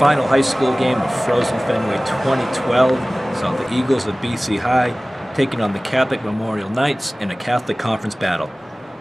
final high school game of Frozen Fenway 2012 saw the Eagles of BC High taking on the Catholic Memorial Knights in a Catholic Conference battle.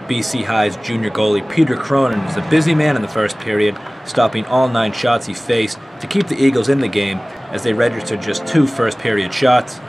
BC High's junior goalie Peter Cronin was a busy man in the first period, stopping all nine shots he faced to keep the Eagles in the game as they registered just two first period shots.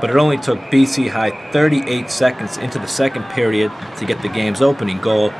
But it only took BC High 38 seconds into the second period to get the game's opening goal.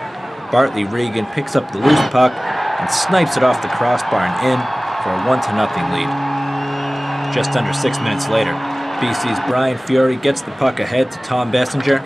Bartley Regan picks up the loose puck and snipes it off the crossbar and in for a 1 0 lead. Just under six minutes later, BC's Brian Fury gets the puck ahead to Tom Bessinger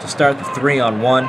to start the 3 on 1.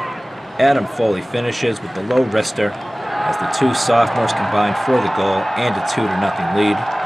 Adam Foley finishes with the low wrister as the two sophomores combine for the goal and a 2 0 lead.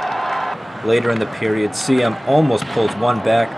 Later in the period, CM almost pulls one back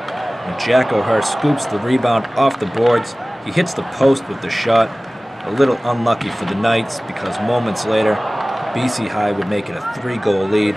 when Jack O'Hare scoops the rebound off the boards. He hits the post with the shot, a little unlucky for the Knights because moments later, BC High would make it a three goal lead.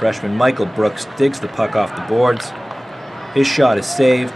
Freshman Michael Brooks digs the puck off the boards. His shot is saved,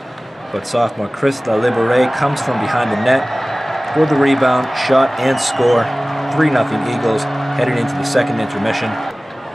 but sophomore Chris Libere comes from behind the net for the rebound, shot, and score. 3 0 Eagles headed into the second intermission.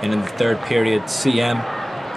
And in the third period, CM,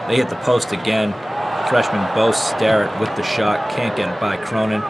they hit the post again. Freshman Bo Starrett with the shot, can't get it by Cronin.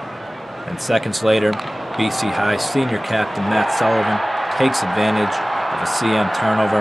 And seconds later, BC High senior captain Matt Sullivan takes advantage a CM turnover.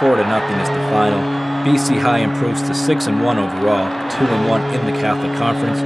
4 to nothing is the final. BC High improves to 6 and 1 overall, 2 and 1 in the Catholic Conference.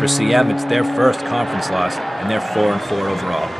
For CM, it's their first conference loss, and they're 4 and 4 overall.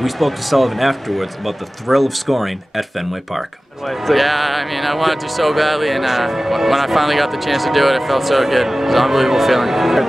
We spoke to Sullivan afterwards about the thrill of scoring at Fenway Park. Yeah, I mean, I wanted to so badly, and uh, when I finally got the chance to do it, it felt so good. It was an unbelievable feeling.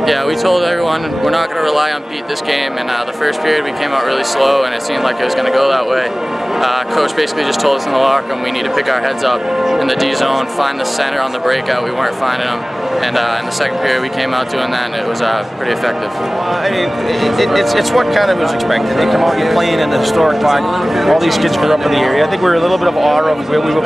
Yeah, we told everyone we're not going to rely on Pete this game, and uh, the first period we came out really slow, and it seemed like it was going to go that way. Uh, coach basically just told us in the locker room we need to pick our heads up in the D zone, find the center on the breakout. We weren't finding them, and uh, in the second period we came out doing that, and it was uh, pretty effective. I mean, it, it, it's, it's what kind of was expected. They come out, playing in the historic park. All these kids grew up in the area. I think we were a little bit of awe of where we were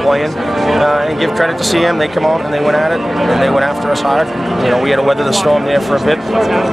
playing, uh, and give credit to CM. They come out and they went at it, and they went after us hard. You know, we had to weather the storm there for a bit.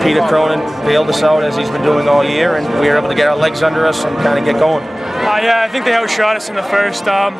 Peter Cronin bailed us out as he's been doing all year, and we were able to get our legs under us and kind of get going. Uh, yeah, I think they outshot us in the first. Um,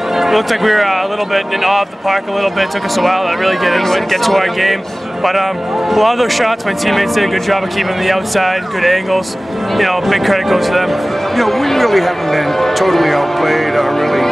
it looked like we were uh, a little bit in awe of the park a little bit. It took us a while to really get into it and get to our game. But um, a lot of those shots, my teammates did a good job of keeping the outside, good angles. You know, big credit goes to them. You know, we really haven't been totally outplayed or really, except for,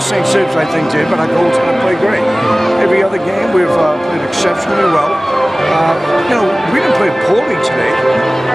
know, St. Sid's I think did, but our goaltender played great. Every other game we've uh, played exceptionally well. Uh, you know, we didn't play poorly today.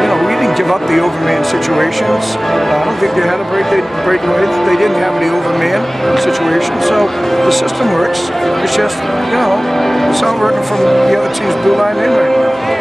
You know, we didn't give up the overman situations. Uh, I don't think they had a break, they break away. They didn't have any overman situations. So the system works. It's just, you know, it's not working from the other team's blue line in right now.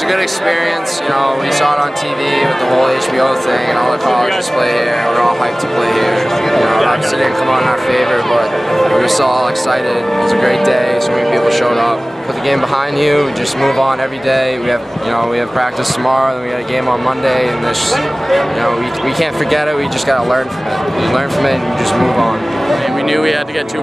It was a good experience. You know, we saw it on TV with the whole HBO thing and all the colleges play here. We're all hyped to play here. You know, obviously didn't come out in our favor, but we were still all excited. It was a great day. So many people showed up. Put the game behind you. Just move on every day. We have, you know, we have practice tomorrow. Then we got a game on Monday, and this, you know, we, we can't forget it. We just gotta learn from it. You learn from it, and you just move on. We knew we had to get two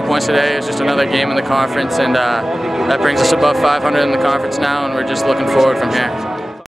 points today. It was just another game in the conference, and uh, that brings us above 500 in the conference now, and we're just looking forward from here.